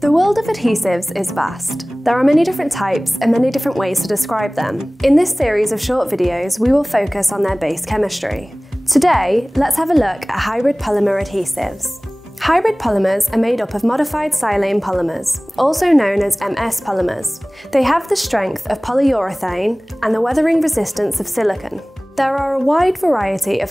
The world of adhesives is vast. There are many different types and many different ways to describe them. In this series of short videos, we will focus on their base chemistry. Today, let's have a look at hybrid polymer adhesives. Hybrid polymers are made up of modified silane polymers, also known as MS polymers. They have the strength of polyurethane and the weathering resistance of silicon. There are a wide variety of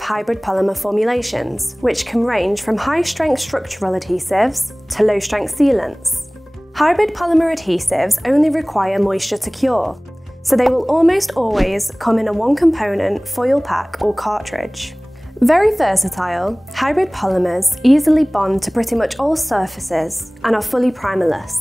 hybrid polymer formulations, which can range from high-strength structural adhesives to low-strength sealants. Hybrid polymer adhesives only require moisture to cure, so they will almost always come in a one-component foil pack or cartridge. Very versatile, hybrid polymers easily bond to pretty much all surfaces and are fully primerless.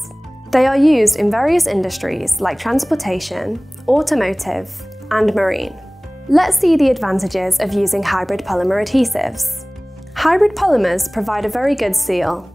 They are used in various industries like transportation, automotive, and marine. Let's see the advantages of using hybrid polymer adhesives. Hybrid polymers provide a very good seal.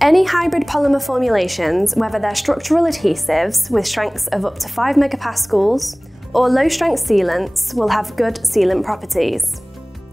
Any hybrid polymer formulations, whether they're structural adhesives with strengths of up to 5 megapascals or low-strength sealants, will have good sealant properties.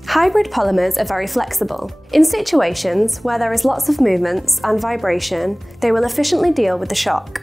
Hybrid polymers are very flexible. In situations where there is lots of movements and vibration, they will efficiently deal with the shock.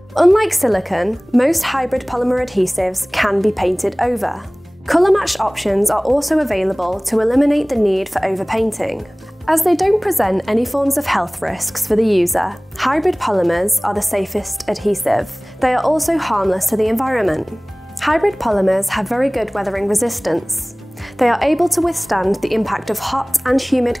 Unlike silicon, most hybrid polymer adhesives can be painted over. Colour matched options are also available to eliminate the need for overpainting. As they don't present any forms of health risks for the user, hybrid polymers are the safest adhesive. They are also harmless to the environment. Hybrid polymers have very good weathering resistance. They are able to withstand the impact of hot and humid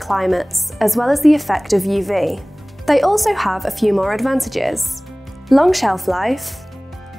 climates, as well as the effect of UV. They also have a few more advantages. Long shelf life,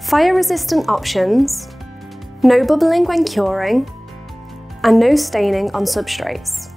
fire-resistant options, no bubbling when curing, and no staining on substrates.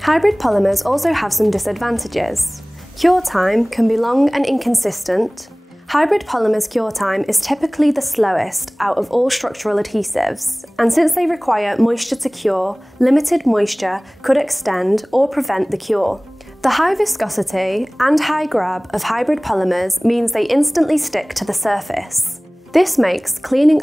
Hybrid polymers also have some disadvantages. Cure time can be long and inconsistent. Hybrid polymers cure time is typically the slowest out of all structural adhesives, and since they require moisture to cure, limited moisture could extend or prevent the cure. The high viscosity and high grab of hybrid polymers means they instantly stick to the surface. This makes cleaning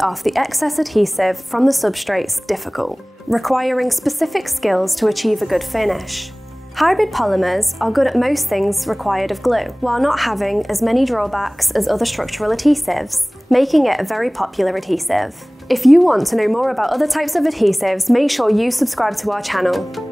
off the excess adhesive from the substrates difficult, requiring specific skills to achieve a good finish. Hybrid polymers are good at most things required of glue, while not having as many drawbacks as other structural adhesives, making it a very popular adhesive. If you want to know more about other types of adhesives, make sure you subscribe to our channel.